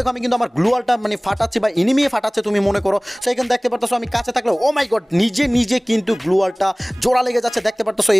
দেখো আমি কিন্তু আমার গ্লুয়ালটা মানে ফাটাচ্ছি বা ইনিমিয়ে ফাটাচ্ছে তুমি মনে করো। সেইখানে দেখতে পারতেছো আমি কাছে থাকলে ও মাই গড নিজে নিজে কিন্তু গ্লুয়ালটা জোড়া লেগে যাচ্ছে, দেখতে পারতেছো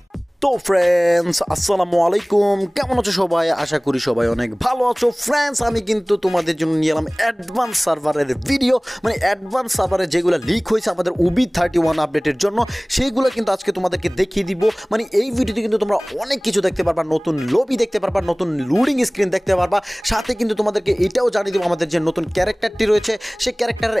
তো ফ্রেন্ডস আসসালামু আলাইকুম। কেমন আছো সবাই? আশা করি সবাই অনেক ভালো আছো। ফ্রেন্ডস আমি কিন্তু তোমাদের জন্য নিয়ে এলাম অ্যাডভান্স সার্ভারের ভিডিও মানে অ্যাডভান্স সার্ভারে যেগুলো লিক হয়েছে আমাদের উবি থার্টি ওয়ান আপডেটের জন্য সেইগুলো কিন্তু আজকে তোমাদেরকে দেখিয়ে দিব। মানে এই ভিডিওতে কিন্তু তোমরা অনেক কিছু দেখতে পারবা, নতুন লবি দেখতে পারবা, নতুন লুডিং স্ক্রিন দেখতে পারবা। সাথে কিন্তু তোমাদেরকে এটাও জানিয়ে দেবো, আমাদের যে নতুন ক্যারেক্টারটি রয়েছে সেই ক্যারেক্টারের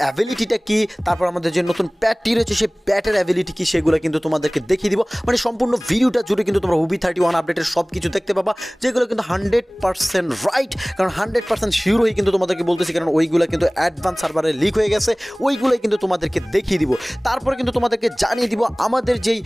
অ্যাবিলিটিটা কি? তারপর আমাদের যে নতুন প্যাটটি রয়েছে সেই প্যাটের অ্যাবিলিটি কি? সেগুলো কিন্তু তোমাদেরকে দেখিয়ে দিব। মানে সম্পূর্ণ ভিডিওটা জুড়ে কিন্তু তোমরা উবি থার্টি ওয়ান আপডেটের সব কিছু দেখতে পাবা, যেগুলো কিন্তু হান্ড্রেড পার্সেন্ট রাইট কারণ হান্ড্রেড পার্সেন্ট শিওর হয়ে কিন্তু তোমাদেরকে বলতেছি, কারণ ওইগুলো কিন্তু অ্যাডভান্স সার্ভারে লিক হয়ে গেছে, ওইগুলোই কিন্তু তোমাদেরকে দেখিয়ে দিব। তারপরে কিন্তু তোমাদেরকে জানিয়ে দিব আমাদের যেই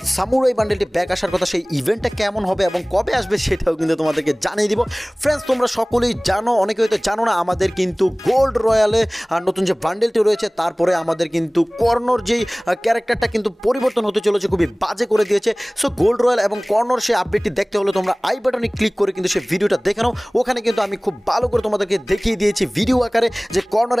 সামুরাই বান্ডেলটি ব্যাক আসার কথা, সেই ইভেন্টটা কেমন হবে এবং কবে আসবে সেটাও কিন্তু তোমাদেরকে জানিয়ে দিব। ফ্রেন্ডস তোমরা সকলেই জানো, অনেকে হয়তো জানো না, আমাদের কিন্তু গোল্ড রয়্যালে নতুন যে বান্ডেলটি রয়েছে, তারপরে আমাদের কিন্তু কর্নর যেই ক্যারেক্টারটা কিন্তু পরিবর্তন হতে চলেছে, খুবই বাজে করে দিয়েছে। সো গোল্ড রয়্যাল এবং কর্নর সেই আপডেটটি দেখতে হলে তোমরা আই বাটনে ক্লিক করে কিন্তু সেই ভিডিওটা দেখে নাও। ওখানে কিন্তু আমি খুব ভালো করে তোমাদেরকে দেখিয়ে দিয়েছি ভিডিও আকারে যে কর্নার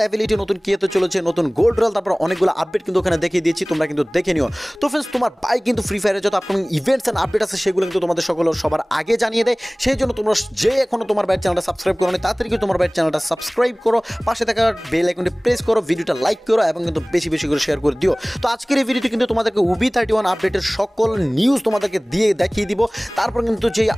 অ্যাবিলিটি নতুন কী হতে চলেছে, নতুন গোল্ড রয়্যাল তারপর অনেকগুলো আপডেট কিন্তু ওখানে দেখিয়ে দিয়েছি, তোমরা কিন্তু দেখে নিও। তো ফ্রেন্ডস তোমার বাই কিন্তু ফ্রি ফায়ারের যত আপকামিং ইভেন্টস অ্যান্ড আপডেট আছে, সেগুলো কিন্তু তোমাদের সকলের সবার আগে জানিয়ে দেয়। সেই জন্য তোমরা যে এখনও তোমার বাইর চ্যানেলটা সাবস্ক্রাইব করো না, তাড়াতাড়ি তোমার বাইর চ্যানেলটা সাবস্ক্রাইব করো, পাশে থাকা বেল আইকনটি প্রেস করো ভিডিওটা লাইক করো এবং কিন্তু বেশি বেশি করে শেয়ার করে দিও। তো আজকের এই ভিডিওতে কিন্তু তোমাদেরকে উবি থার্টি ওয়ান আপডেটের সকল নিউজ তোমাদেরকে দিয়ে দেখিয়ে দিব। তারপর কিন্তু যে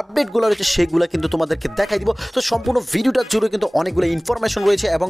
আপডেটগুলো রয়েছে, সেগুলো কিন্তু তোমাদেরকে দেখাই দিব। তো সম্পূর্ণ ভিডিওটা জুড়ে কিন্তু অনেকগুলো ইনফরমেশন রয়েছে এবং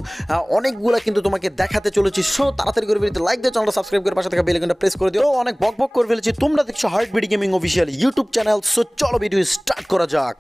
অনেকগুলো কিন্তু তোমাকে দেখাতে চলেছি। সো তাড়াতাড়ি করে ভিডিওতে লাইক দিয়ে চ্যানেলটা সাবস্ক্রাইব করে পাশে থাকা কিন্তু প্রেস করে দিও। অনেক বক বক করে ফেলেছি। তোমরা দেখছ heart BD gaming official YouTube channel so চলো ভিডিও স্টার্ট করা যাক।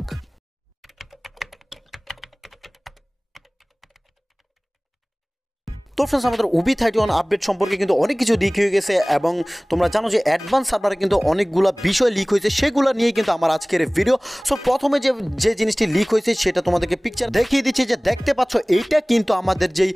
তো ফ্রেন্ডস আমাদের ওবি থার্টি ওয়ান আপডেট সম্পর্কে কিন্তু অনেক কিছু লিক হয়ে গেছে এবং তোমরা জানো যে অ্যাডভান্স সার্ভারে কিন্তু অনেকগুলো বিষয় লিক হয়েছে, সেগুলো নিয়ে কিন্তু আমার আজকের ভিডিও সো প্রথমে যে যে জিনিসটি লিক হয়েছে, সেটা তোমাদেরকে পিকচার দেখিয়ে দিচ্ছি যে দেখতে পাচ্ছ, এইটা কিন্তু আমাদের যেই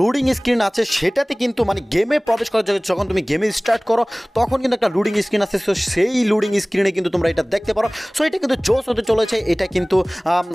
লোডিং স্ক্রিন আছে, সেটাতে কিন্তু মানে গেমে প্রবেশ করার জন্য যখন তুমি গেমে স্টার্ট করো, তখন কিন্তু একটা লোডিং স্ক্রিন আছে। সো সেই লোডিং স্ক্রিনে কিন্তু তোমরা এটা দেখতে পারো। সো এটা কিন্তু জোস হতে চলেছে, এটা কিন্তু,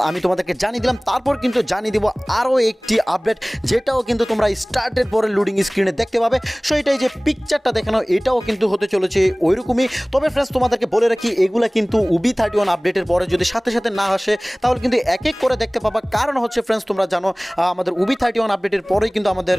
আমি তোমাদেরকে জানিয়ে দিলাম। তারপর কিন্তু জানিয়ে দিব আরও একটি আপডেট যেটাও কিন্তু তোমরা স্টার্টের পরে লোডিং স্ক্রিনে দেখতে পাবে। সো এটাই যে পিকচারটা দেখানো, এটাও কিন্তু হতে চলেছে ওইরকমই। তবে ফ্রেন্ডস তোমাদেরকে বলে রাখি, এগুলা কিন্তু উবি থার্টি ওয়ান আপডেটের পরে যদি সাথে সাথে না আসে, তাহলে কিন্তু এক এক করে দেখতে পাবা। কারণ হচ্ছে ফ্রেন্ডস তোমরা জানো আমাদের উবি থার্টি ওয়ান আপডেটের পরেই কিন্তু আমাদের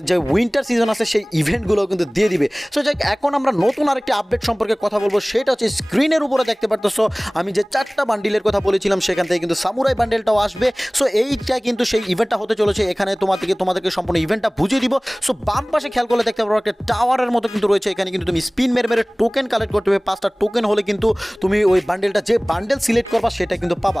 যে উইন্টার সিজন আছে, সেই ইভেন্টগুলো কিন্তু দিয়ে দিবে। সো যাই এখন আমরা নতুন আরেকটি আপডেট সম্পর্কে কথা বলব। সেটা হচ্ছে স্ক্রিনের উপরে দেখতে পারতেছো, আমি যে চারটা বান্ডিলের কথা বলেছিলাম, সেখান থেকে কিন্তু সামুরাই বান্ডেলটাও আসবে। সো এইটা কিন্তু সেই ইভেন্টটা হতে চলেছে। এখানে তোমাদেরকে তোমাদেরকে সম্পূর্ণ ইভেন্টটা বুঝিয়ে দিব। সো বাম পাশে খেয়াল করলে দেখতে পারো একটা টাওয়ারের মতো কিন্তু রয়েছে। এখানে কিন্তু তুমি স্পিন মেরে মেরে টোকেন কালেক্ট করতে হবে। পাঁচটা টোকেন হলে কিন্তু তুমি ওই বান্ডেলটা যে বান্ডেল সিলেক্ট করবা, সেটা কিন্তু পাবা।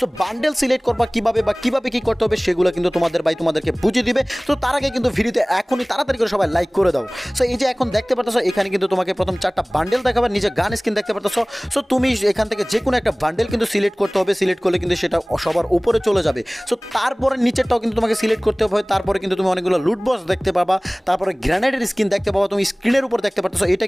সো বান্ডেল সিলেক্ট করবা কীভাবে বা কীভাবে কি করতে হবে, সেগুলো কিন্তু তোমাদের ভাই তোমাদেরকে বুঝিয়ে দিবে। তো তার আগে কিন্তু ভিডিওতে এখনই তাড়াতাড়ি করে সবাই লাইক করে দাও। সো এই যে এখন দেখতে পারতেছো, এখানে কিন্তু তোমাকে প্রথম চারটা বান্ডেল দেখাবে নিজে গান স্ক্রিন দেখতে পারতেছো। সো তুমি এখান থেকে যে কোনো একটা বান্ডেল কিন্তু সিলেক্ট করতে হবে। সিলেক্ট করলে কিন্তু সেটা সবার উপরে চলে যাবে। সো তারপরে নিচেরটাও কিন্তু তোমাকে সিলেক্ট করতে হবে। তারপরে কিন্তু তুমি অনেকগুলো লুট বক্স দেখতে পাবা, তারপরে গ্র্যানেডের স্ক্রিন দেখতে পাবা, তুমি স্ক্রিনের উপর দেখতে পাচ্ছ এটা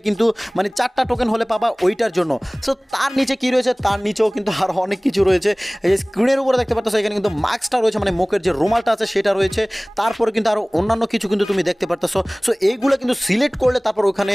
কিন্তু মানে চারটা টোকেন হলে পাবা ওইটার জন্য। সো তার নিচে কি রয়েছে? তার নিচেও কিন্তু আরও অনেক কিছু রয়েছে। এই যে স্ক্রিনের উপরে দেখতে পাচ্ছ এখানে কিন্তু মাস্কটা রয়েছে মানে মুখের যে রুমালটা আছে, সেটা রয়েছে। তারপরে কিন্তু আরও অন্যান্য কিছু কিন্তু তুমি দেখতে পারতেছো। সো এইগুলো কিন্তু সিলেক্ট করলে তারপর ওখানে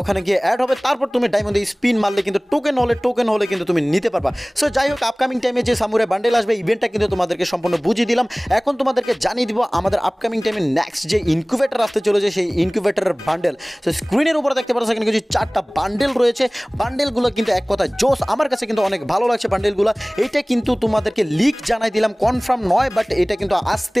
ওখানে গিয়ে অ্যাড হবে। তারপর তুমি ডায়মন্ডে স্পিন মারলে কিন্তু টোকেন হলে টোকেন হলে কিন্তু তুমি নিতে পারবা। সো যাই হোক আপকামিং টাইমে যে সামুরে বান্ডেল আসবে ইভেন্টটা কিন্তু তোমাদেরকে সম্পূর্ণ বুঝিয়ে দিলাম। এখন তোমাদেরকে জানিয়ে দিব, আমাদের আপকামিং টাইমে নেক্সট যে ইনকিউবেটার আসতে চলেছে সেই ইনকিউবেটারের বান্ডেল সো স্ক্রিনের উপরে দেখতে পাচ্ছ এখানে কিছু চারটা বান্ডেল রয়েছে। বান্ডেলগুলো কিন্তু এক কথা জোস। আমার কাছে কিন্তু অনেক ভালো লাগছে বান্ডেলগুলো এটা কিন্তু তোমাদেরকে লিক জানাই দিলাম। কনফার্ম নয় বাট এটা কিন্তু আসতে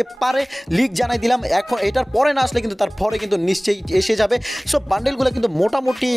পারে। লিক জানাই দিলাম। এখন এটার পরে না আসলে কিন্তু তার পরে কিন্তু নিশ্চয়ই এসে যাবে। সো বান্ডেলগুলো কিন্তু মোটামুটি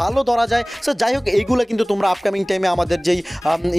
ভালো ধরা যায়। সো যাই হোক, এইগুলো কিন্তু তোমরা আপকামিং টাইমে আমাদের যেই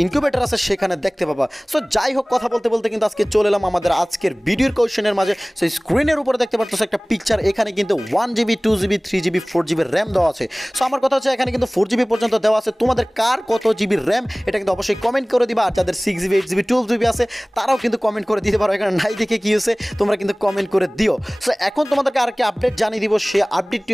ইনকিউবেটার আছে সেখানে দেখতে পাবা। সো যাই হোক, কথা বলতে বলতে কিন্তু আজকে চলে এলাম আমাদের আজকের ভিডিওর কোয়েশনের মাঝে। সেই স্ক্রিনের উপরে দেখতে পাচ্ছ পারতো একটা পিকচার এখানে কিন্তু one GB two GB three GB four GB RAM দেওয়া আছে। সো আমার কথা হচ্ছে এখানে কিন্তু ফোর জিবি পর্যন্ত দেওয়া আছে। তোমাদের কার কত জিবি র্যাম এটা কিন্তু অবশ্যই কমেন্ট করে দিবা। আর যাদের six GB eight GB twelve GB আছে, তারাও কিন্তু কমেন্ট করে দিতে পারো। এখানে নাই দেখে কি হয়েছে, তোমরা কিন্তু কমেন্ট করে দিও। সো এখন তোমাদেরকে আর কি আপডেট জানিয়ে দিব। সে আপডেটটি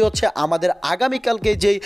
হচ্ছে আমাদের আগামীকালকে যেই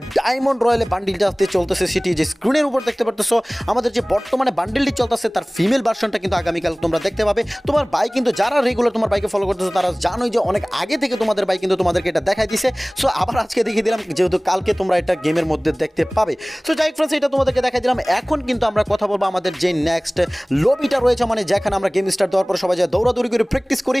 ডায়মন্ড রয়্যালে বান্ডিলটা আসতে চলতেছে সেটি যে স্ক্রিনের উপর দেখতে পারতেছো, আমাদের যে বর্তমানে বান্ডিলটি চলতেছে, তার ফিমেল ভার্সনটা কিন্তু আগামীকাল তোমরা দেখতে পাবে। তোমার বাইক কিন্তু যারা রেগুলার তোমার বাইকে ফলো করতেছো, তারা জানোই যে অনেক আগে থেকে তোমাদের বাইক কিন্তু তোমাদেরকে এটা দেখাই দিছে। সো আবার আজকে দেখিয়ে দিলাম, যেহেতু কালকে তোমরা এটা গেমের মধ্যে দেখতে পাবে। সো যাই ফ্রেন্ডস এটা তোমাদেরকে দেখাই দিলাম। এখন কিন্তু আমরা কথা বলব আমাদের যে নেক্সট লবিটা রয়েছে মানে যেখানে আমরা গেম স্টার্ট দেওয়ার পর সবাই যায় দৌড়াদৌড়ি করে প্র্যাকটিস করি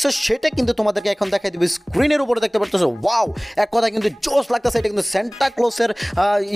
সো সেটা কিন্তু তোমাদেরকে এখন দেখাই দিবে স্ক্রিনের উপরে দেখতে পারতেছো। ওয়াও এক কথা কিন্তু জোস লাগতেছে, এটা কিন্তু ক্লোসের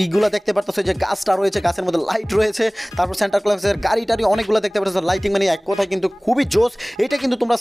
ইগুলো দেখতে পারতেছো, যে গাছটা রয়েছে, গাছের মধ্যে লাইট রয়েছে। তারপর ক্লোসের গাড়ি টাড়ি অনেকগুলো দেখতে পারতেছো। লাইটিং মানে এক কথা কিন্তু খুবই জোস এটা কিন্তু তোমরা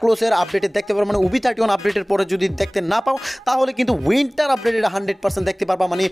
ক্লোসের আপডেটে দেখতে পারো মানে উবি থার্টি ওয়ান আপডেটের পরে যদি দেখতে না পাও, তাহলে কিন্তু উইন্টার আপডেটের হান্ড্রেড পার্সেন্ট দেখতে পারবা। মানে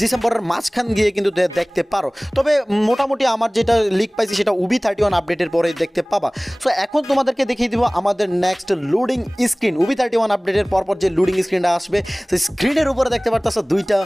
ডিসেম্বরের মাঝখান গিয়ে কিন্তু দেখতে পারো। তবে মোটামুটি আমার যেটা লিক পাইছি, সেটা উবি থার্টি ওয়ান আপডেটের পরে দেখতে পাবা। সো এখন তোমাদেরকে দেখিয়ে দিব আমাদের next loading screen OB thirty one আপডেটের পরপর যে লোডিং স্ক্রিনটা আসবে, সেই স্ক্রিনের উপরে দেখতে পারতেছো দুইটা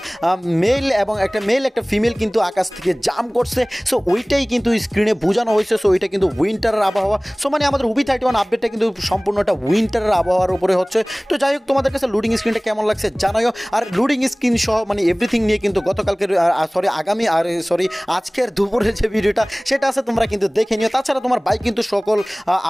মেল এবং একটা মেল একটা ফিমেল কিন্তু আকাশ থেকে জাম করছে। সো ওইটাই কিন্তু স্ক্রিনে বোঝানো হয়েছে। সো ওইটা কিন্তু উইন্টারের আবহাওয়া। সো মানে আমাদের উবি থার্টি ওয়ান আপডেটটা কিন্তু সম্পূর্ণ একটা উইন্টারের আবহাওয়ার উপরে হচ্ছে। তো যাই হোক, তোমাদের কাছে লোডিং স্ক্রিনটা কেমন লাগছে জানাও আর লোডিং স্ক্রিন সহ মানে এভরিথিং নিয়ে কিন্তু গতকালকের সরি আগামী, আর সরি আজকের দুপুরের যে ভিডিওটা সেটা আছে তোমরা কিন্তু দেখে নিও। তাছাড়া তোমার বাইক কিন্তু সকল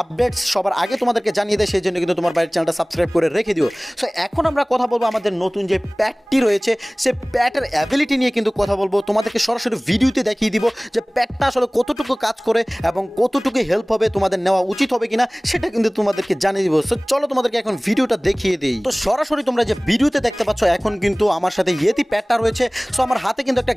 আপডেটস সবার আগে তোমাদেরকে জানিয়ে দেয়, সেই জন্য কিন্তু তোমার বাইরের চ্যানেলটা সাবস্ক্রাইব করে রেখে দিও। সো এখন আমরা কথা বলব আমাদের নতুন যে প্যাডটি রয়েছে, সে প্যাডের অ্যাবিলিটি নিয়ে কিন্তু কথা বলব। তোমাদেরকে সরাসরি ভিডিওতে দেখিয়ে দিব যে প্যাডটা আসলে কতটুকু কাজ করে এবং কতটুকু হেল্প হবে তোমাদের নেওয়া উচিত হবে কিনা, সেটা কিন্তু তোমাদেরকে জানিয়ে দিব। সো চলো তোমাদেরকে এখন ভিডিওটা দেখিয়ে দিই। তো সরাসরি তোমরা যে ভিডিওতে দেখতে পাচ্ছ, এখন কিন্তু আমার সাথে ইয়েতি প্যাডটা রয়েছে। সো আমার হাতে কিন্তু একটা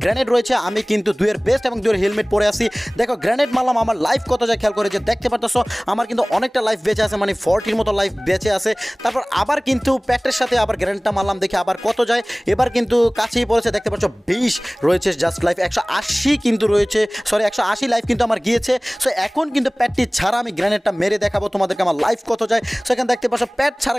গ্রেনেড রয়েছে। আমি কিন্তু দুয়ের বেস্ট এবং দুয়ের হেলমেট পরে আসি দেখো গ্রেনেড মারলাম, আমার লাইফ কত যায় খেয়াল করে যে দেখতে পারতেছো আমার কিন্তু অনেকটা লাইফ বেঁচে আছে মানে ফর্টির মতো লাইফ বেঁচে আছে। তারপর আবার কিন্তু প্যাটের সাথে আবার গ্রেনেডটা মারলাম, দেখি আবার কত যায়। এবার কিন্তু কাছেই পড়েছে, দেখতে পাচ্ছ, বিশ রয়েছে জাস্ট লাইফ একশো আশি কিন্তু রয়েছে সরি একশো আশি লাইফ কিন্তু আমার গিয়েছে। সো এখন কিন্তু প্যাটটি ছাড়া আমি গ্রেনেডটা মেরে দেখাবো, তোমাদেরকে আমার লাইফ কত যায়। সো এখানে দেখতে পাচ্ছ প্যাট ছাড়া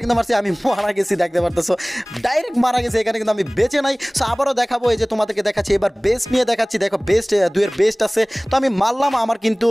কিন্তু মারছি আমি মারা গেছি, দেখতে পারতেছো। ডাইরেক্ট মারা গেছে, এখানে কিন্তু আমি বেঁচে নাই। সো আবারও দেখাবো, এই যে তোমাদেরকে দেখাচ্ছি, এবার বেস্ট নিয়ে দেখাচ্ছি। দেখো বেস্ট দুয়ের বেস্ট আছে। তো আমি মারলাম, আমার কিন্তু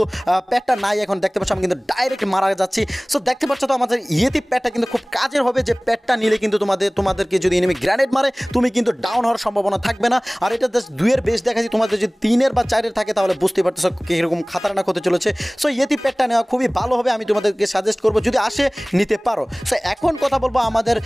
প্যাটটা নাই এখন, দেখতে পাচ্ছ, আমি কিন্তু ডাইরেক্ট মারা যাচ্ছি। সো দেখতে পাচ্ছ তো, আমাদের ইয়েতি প্যাটটা কিন্তু খুব কাজের হবে যে প্যাটটা নিলে কিন্তু তোমাদের, তোমাদেরকে যদি এনিমি গ্র্যানেড মারে, তুমি কিন্তু ডাউন হওয়ার সম্ভাবনা থাকবে না। আর এটা জাস্ট দুইয়ের বেশ দেখাচ্ছি, তোমাদের যদি তিনের বা চারের থাকে, তাহলে বুঝতে পারতেছো কীরকম খাতারনাক হতে চলেছে। সো ইয়েতি প্যাটটা নেওয়া খুবই ভালো হবে, আমি তোমাদেরকে সাজেস্ট করব, যদি আসে, নিতে পারো। সো এখন কথা বলব আমাদের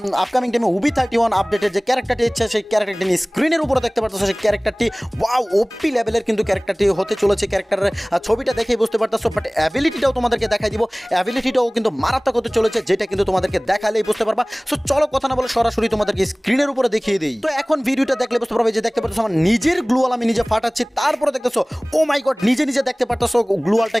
আপকামিং টাইমে উবি থার্টি ওয়ান আপডেটের যে ক্যারেক্টারটি ইচ্ছে সেই ক্যারেক্টারটি নিয়ে স্ক্রিনের উপরে দেখতে পারতেছো, সেই ক্যারেক্টারটি ওয়াও ওপি লেভেলের কিন্তু ক্যারেক্টারটি হতে চলেছে। ক্যারেক্টারের ছবিটা দেখেই বুঝতে পারতেছো বাট অ্যাবিলিটিটাও তোমাদেরকে দেখাই দিব। অ্যাবিলিটিটাও কিন্তু মারাত্মক হতে চলেছে, যেটা কিন্তু তোমাদেরকে দেখালেই বুঝতে পারবা। সো চলো কথা না বলে সরাসরি তোমাদেরকে স্ক্রিনের উপরে দেখিয়ে দিই। তো এখন ভিডিওটা দেখলে বুঝতে পারবে যে দেখতে পারতেছো, আমার নিজের গ্লুয়াল আমি নিজে ফাটাচ্ছি, তারপরে দেখতেছো ও মাই গড নিজে নিজে দেখতে পারতেছো গ্লুয়ালটা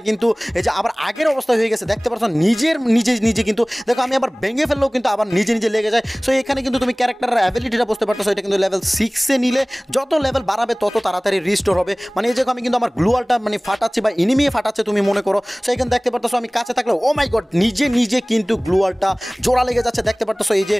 কিন্তু, এই যে আবার আগের অবস্থা হয়ে গেছে, দেখতে পারছ নিজের, নিজে নিজে কিন্তু, দেখো আমি আবার ভেঙে ফেললেও কিন্তু আবার নিজে নিজে লেগে যায়। সো এখানে কিন্তু তুমি ক্যারেক্টারের অ্যাবিলিটিটা বুঝতে পারতেছো, এটা কিন্তু লেভেল সিক্সে নিলে যত লেভেল বাড়াবে, তত তাড়াতাড়ি রিস্টোর হবে। মানে এই যে আমি কিন্তু আমার গ্লুয়ালটা মানে ফাটাচ্ছি বা ইনিমিয়ে ফাটাচ্ছে তুমি মনে করো। সো এখানে দেখতে পারতেছো, আমি কাছে থাকলে ও মাই গড নিজে নিজে কিন্তু গ্লুয়ালটা জোড়া লেগে যাচ্ছে। দেখতে পারতেছো, এই যে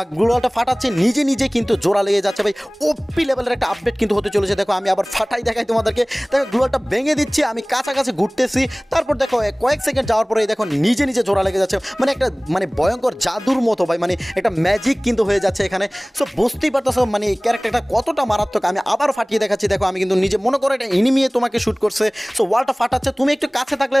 গ্লুয়ালটা ফাটাচ্ছে, নিজে নিজে কিন্তু জোড়া লেগে যাচ্ছে। ভাই ওপি লেভেলের একটা আপডেট কিন্তু হতে চলেছে। দেখো, আমি আবার ফাটাই দেখাই তোমাদেরকে। দেখো গ্লুয়ালটা ভেঙে দিচ্ছি, আমি কাছাকাছি ঘুরতেছি। তারপর দেখো কয়েক সেকেন্ড যাওয়ার পরে, দেখো, নিজে নিজে জোড়া লেগে যাচ্ছে। মানে একটা মানে ভয়ঙ্কর জাদুর মতো ভাই মানে একটা ম্যাজিক কিন্তু হয়ে যাচ্ছে এখানে। সো বুঝতেই পারতেছো মানে ক্যারেক্টারটা কতটা মারাত্মক, আমি আবার ফাটিয়ে দেখাচ্ছি। দেখো, আমি কিন্তু নিজে মনে করো এটা ইনিমিয়ে তোমাকে শ্যুট করছে। সো ওয়ালটা ফাটাচ্ছে, তুমি একটু কাছে থাকলে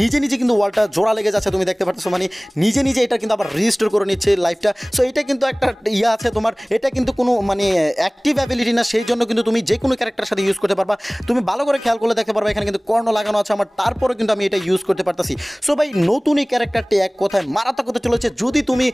নিজে নিজে কিন্তু ওয়ালটা জোড়া লেগে যাচ্ছে, তুমি দেখতে পারতেছো। মানে নিজে নিজে এটা কিন্তু আবার রিস্টোর করে নিচ্ছে লাইফটা সো এটা কিন্তু একটা ইয়ে আছে তোমার, এটা কিন্তু কোনো মানে অ্যাক্টিভ অ্যাবিলিটি না, সেই জন্য কিন্তু তুমি যে কোনো ক্যারেক্টারের সাথে ইউজ করতে পারবা। তুমি ভালো করে খেয়াল করলে দেখতে পারবা, এখানে কিন্তু কর্ণ লাগানো আছে, আমার তারপরে কিন্তু আমি এটা ইউজ করতে পারতেছি। সো ভাই, নতুন এই ক্যারেক্টারটি এক কথায় মারাত্মক হতে চলেছে যদি তুমি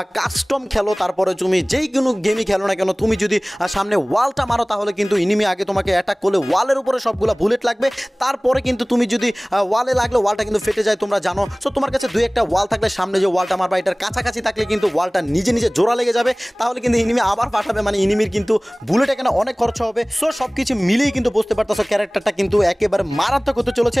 কাস্টম খেলো, তারপরে তুমি যেই কোনো গেমই খেলো না কেন, তুমি যদি সামনে ওয়ালটা মারো, তাহলে কিন্তু ইনিমি আগে তোমাকে অ্যাটাক করলে ওয়ালের উপরে সবগুলো বুলেট লাগবে। তারপরে কিন্তু তুমি যদি ওয়ালে লাগলে ওয়ালটা কিন্তু ফেটে যায়, তোমরা জানো। সো তোমার কাছে দুই একটা ওয়াল থাকলে সামনে যে ওয়ালটা মারবা, এটার কাছাকাছি থাকলে কিন্তু ওয়ালটা নিজে নিজে জোড়া লেগে যাবে। তাহলে কিন্তু ইনিমি আবার পাঠাবে মানে ইনিমির কিন্তু বুলেট এখানে অনেক খরচ হবে। সো সব কিছু মিলিয়ে কিন্তু বুঝতে পারতেছো ক্যারেক্টারটা কিন্তু একেবারে মারাত্মক হতে চলেছে।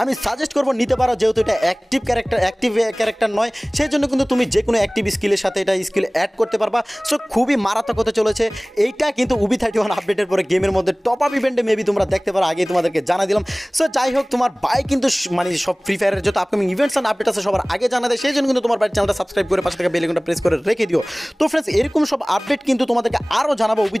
আমি সাজেস্ট করব, নিতে পারো, যেহেতু এটা অ্যাক্টিভ ক্যারেক্টার অ্যাক্টিভ ক্যারেক্টার নয় সেই জন্য কিন্তু তুমি যে কোনো অ্যাক্টিভ স্কিলের সাথে এটা স্কিল অ্যাড করতে পারবা। সো খুবই মারাত্মক হতে চলেছে। এইটা কিন্তু উবি থার্টি ওয়ান আপডেটের পরে গেমের মধ্যে টপ আপ ইভেন্টে মেবি তোমরা দেখতে পারো, আগেই তোমাদেরকে জানা দিলাম। সো যাই হোক, তোমার বাই কিন্তু মানে সব ফ্রি ফায়ারের যত আপকামিং ইভেন্টস অ্যান্ড আপডেট আছে সবার আগে জানা দেয়। সেই জন্য কিন্তু তোমার বাড়ির চ্যানেলটা সাবস্ক্রাইব করে পাশে থাকা বেলিকনটা প্রেস করে রেখে দিও। তো ফ্রেন্ডস এরকম সব আপডেট কিন্তু তোমাদেরকে আরও জানাব। উবি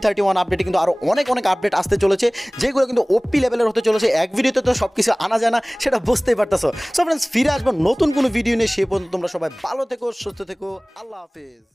থার্টি ওয়ান আপডেটে কিন্তু আরও অনেক অনেক আপডেট আসতে চলেছে, যেগুলো কিন্তু ওপি লেভেলের হতে চলেছে। এক ভিডিওতে তো সব কিছু আনা যায় না, সেটা বুঝতেই পারতেছো। সো ফ্রেন্ডস ফিরে আসব নতুন কোনো ভিডিও নিয়ে। সে পর্যন্ত তোমরা সবাই ভালো থেকো, সুস্থ থেকো। আল্লাহ হাফিজ